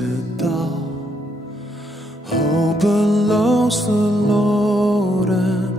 het dal, hopeloos verloren,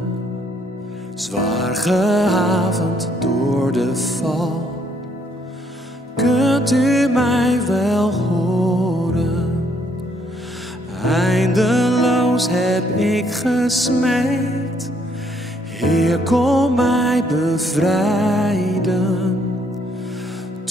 zwaar gehavend door de val. Kunt u mij wel horen? Eindeloos heb ik gesmeekt. Heer, kom mij bevrijden.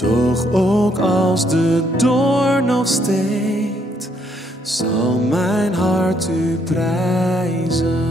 Toch ook als de doorn nog steekt, zal mijn hart u prijzen.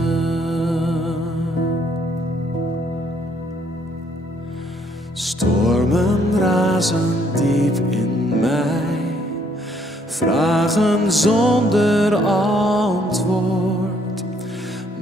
Stormen razen diep in mij, vragen zonder antwoord,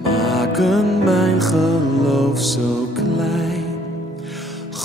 maken mijn geloof zo klein.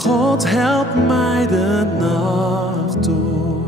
God help mij de nacht door.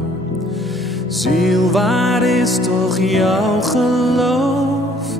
Ziel, waar is toch jouw geloof?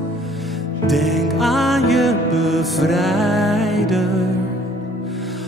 Denk aan je bevrijder.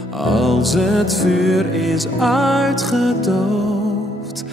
Als het vuur is uitgedoofd,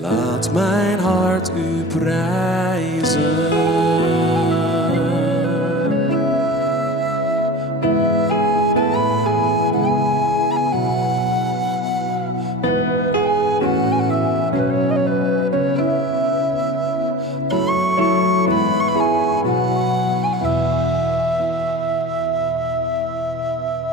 laat mijn hart u prijzen.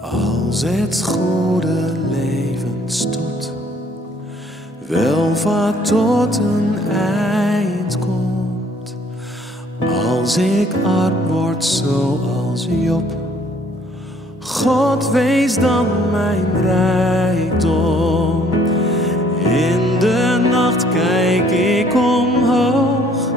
Als het goede leven stot, welvaart tot een eind komt. Als ik arm word zoals Job, God wees dan mijn rijkdom. In de nacht kijk ik omhoog,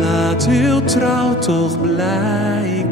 laat uw trouw toch blijken.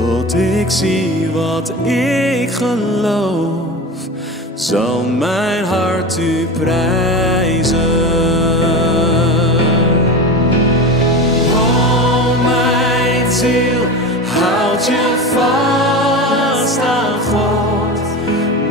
Tot ik zie wat ik geloof, zal mijn hart u prijzen. O mijn ziel, houd je vast aan God.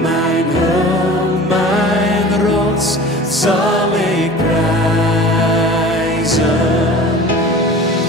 Mijn hulp, mijn rots, zal ik prijzen.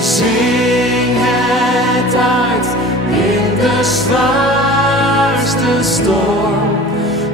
Zing het uit de zwaarste storm.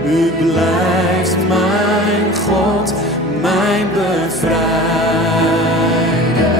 U blijft mijn God, mijn bevrijder.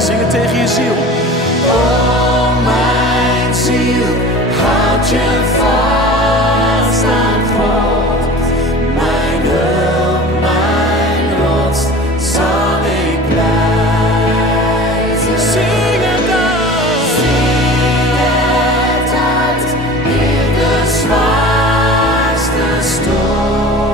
Zing het tegen je ziel. O mijn ziel, houd je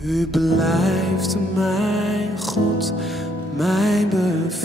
U blijft mijn God, mijn bevrijder.